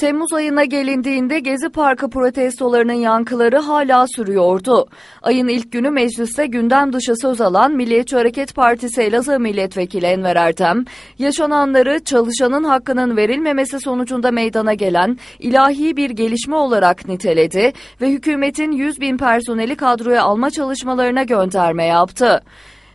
Temmuz ayına gelindiğinde Gezi Parkı protestolarının yankıları hala sürüyordu. Ayın ilk günü mecliste gündem dışı söz alan Milliyetçi Hareket Partisi Elazığ Milletvekili Enver Ertem, yaşananları çalışanın hakkının verilmemesi sonucunda meydana gelen ilahi bir gelişme olarak niteledi ve hükümetin 100 bin personeli kadroya alma çalışmalarına gönderme yaptı.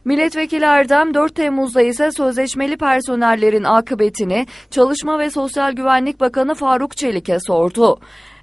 Milletvekili Erdem 4 Temmuz'da ise sözleşmeli personellerin akıbetini Çalışma ve Sosyal Güvenlik Bakanı Faruk Çelik'e sordu.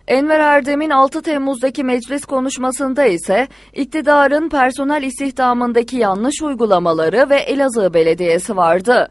Enver Erdem'in 6 Temmuz'daki meclis konuşmasında ise iktidarın personel istihdamındaki yanlış uygulamaları ve Elazığ Belediyesi vardı.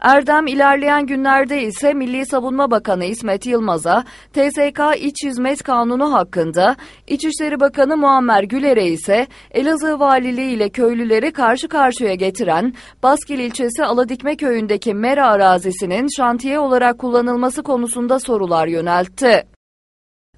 Erdem ilerleyen günlerde ise Milli Savunma Bakanı İsmet Yılmaz'a TSK İç Hizmet Kanunu hakkında, İçişleri Bakanı Muammer Güler'e ise Elazığ Valiliği ile köylüleri karşı karşıya getiren Baskil ilçesi Aladikme köyündeki mera arazisinin şantiye olarak kullanılması konusunda sorular yöneltti.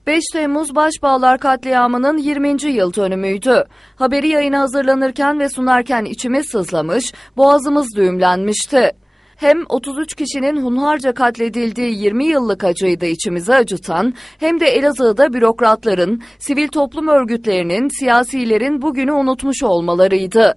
5 Temmuz Başbağlar katliamının 20. yıl dönümüydü. Haberi yayına hazırlanırken ve sunarken içimiz sızlamış, boğazımız düğümlenmişti. Hem 33 kişinin hunharca katledildiği 20 yıllık acıyı da içimize acıtan, hem de Elazığ'da bürokratların, sivil toplum örgütlerinin, siyasilerin bugünü unutmuş olmalarıydı.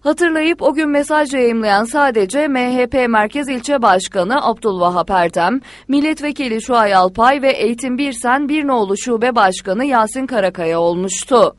Hatırlayıp o gün mesaj yayımlayan sadece MHP Merkez İlçe Başkanı Abdülvahap Erdem, Milletvekili Şuay Alpay ve Eğitim Birsen Birnoğlu Şube Başkanı Yasin Karakaya olmuştu.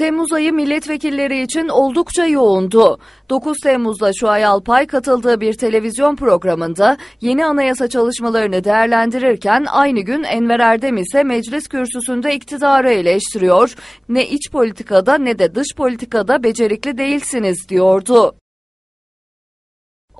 Temmuz ayı milletvekilleri için oldukça yoğundu. 9 Temmuz'da Şuay Alpay katıldığı bir televizyon programında yeni anayasa çalışmalarını değerlendirirken aynı gün Enver Erdem ise meclis kürsüsünde iktidarı eleştiriyor. Ne iç politikada ne de dış politikada becerikli değilsiniz diyordu.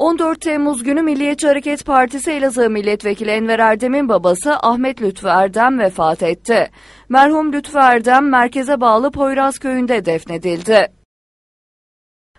14 Temmuz günü Milliyetçi Hareket Partisi Elazığ Milletvekili Enver Erdem'in babası Ahmet Lütfü Erdem vefat etti. Merhum Lütfü Erdem merkeze bağlı Poyraz köyünde defnedildi.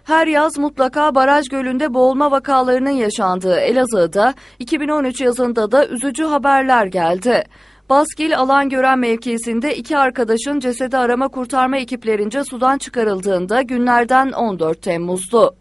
Her yaz mutlaka baraj gölünde boğulma vakalarının yaşandığı Elazığ'da 2013 yazında da üzücü haberler geldi. Baskil alan gören mevkisinde iki arkadaşın cesedi arama kurtarma ekiplerince sudan çıkarıldığında günlerden 14 Temmuz'du.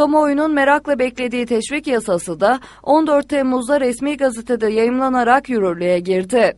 Kamuoyunun merakla beklediği teşvik yasası da 14 Temmuz'da resmi gazetede yayımlanarak yürürlüğe girdi.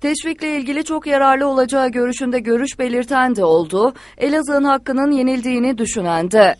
Teşvikle ilgili çok yararlı olacağı görüşünde görüş belirten de oldu, Elazığ'ın hakkının yenildiğini düşünen de.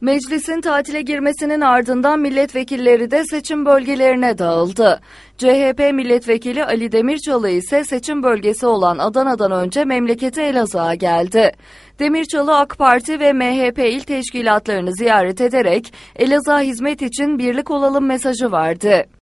Meclisin tatile girmesinin ardından milletvekilleri de seçim bölgelerine dağıldı. CHP milletvekili Ali Demirçalı ise seçim bölgesi olan Adana'dan önce memleketi Elazığ'a geldi. Demirçalı AK Parti ve MHP il teşkilatlarını ziyaret ederek Elazığ'a hizmet için birlik olalım mesajı verdi.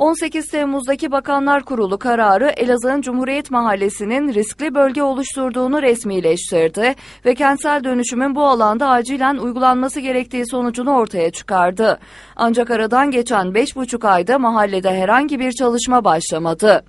18 Temmuz'daki Bakanlar Kurulu kararı Elazığ'ın Cumhuriyet Mahallesi'nin riskli bölge oluşturduğunu resmileştirdi ve kentsel dönüşümün bu alanda acilen uygulanması gerektiği sonucunu ortaya çıkardı. Ancak aradan geçen 5,5 ayda mahallede herhangi bir çalışma başlamadı.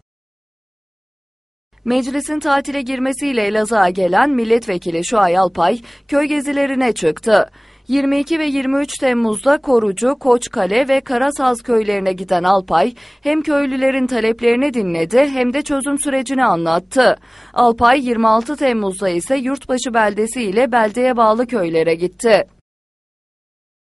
Meclisin tatile girmesiyle Elazığ'a gelen milletvekili Şuay Alpay köy gezilerine çıktı. 22 ve 23 Temmuz'da Korucu, Koçkale ve Karasaz köylerine giden Alpay hem köylülerin taleplerini dinledi hem de çözüm sürecini anlattı. Alpay 26 Temmuz'da ise Yurtbaşı beldesi ile beldeye bağlı köylere gitti.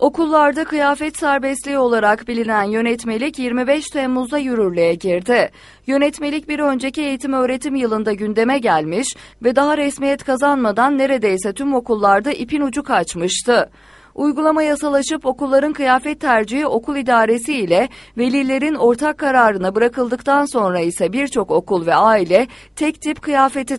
Okullarda kıyafet serbestliği olarak bilinen yönetmelik 25 Temmuz'da yürürlüğe girdi. Yönetmelik bir önceki eğitim öğretim yılında gündeme gelmiş ve daha resmiyet kazanmadan neredeyse tüm okullarda ipin ucu kaçmıştı. Uygulama yasalaşıp okulların kıyafet tercihi okul idaresi ile velilerin ortak kararına bırakıldıktan sonra ise birçok okul ve aile tek tip kıyafeti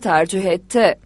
tercih etti.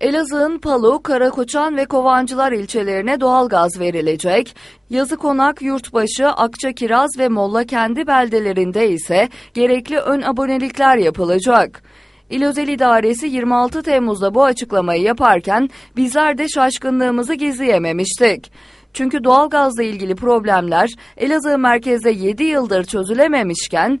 Elazığ'ın Palu, Karakoçan ve Kovancılar ilçelerine doğal gaz verilecek. Yazıkonak, Yurtbaşı, Akçakiraz ve Molla kendi beldelerinde ise gerekli ön abonelikler yapılacak. İl Özel İdaresi 26 Temmuz'da bu açıklamayı yaparken bizler de şaşkınlığımızı gizleyememiştik. Çünkü doğalgazla ilgili problemler Elazığ merkezde 7 yıldır çözülememişken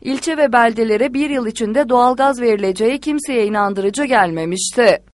ilçe ve beldelere bir yıl içinde doğalgaz verileceği kimseye inandırıcı gelmemişti.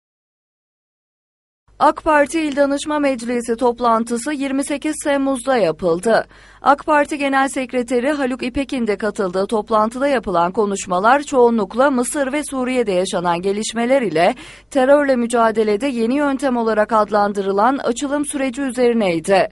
AK Parti İl Danışma Meclisi toplantısı 28 Temmuz'da yapıldı. AK Parti Genel Sekreteri Haluk İpek'in de katıldığı toplantıda yapılan konuşmalar çoğunlukla Mısır ve Suriye'de yaşanan gelişmeler ile terörle mücadelede yeni yöntem olarak adlandırılan açılım süreci üzerineydi.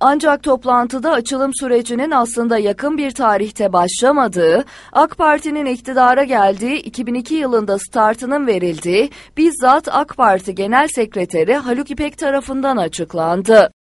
Ancak toplantıda açılım sürecinin aslında yakın bir tarihte başlamadığı, AK Parti'nin iktidara geldiği 2002 yılında startının verildiği bizzat AK Parti Genel Sekreteri Haluk İpek tarafından açıklandı.